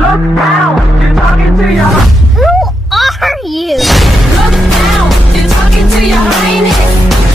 Look down, you're talking to your Who are you? Look down, you're talking to your highness.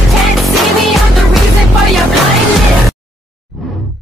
Can't see me, I'm the reason for your blindness.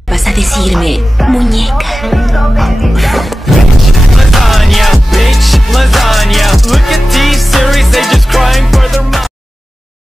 Vas a decirme, muñeca.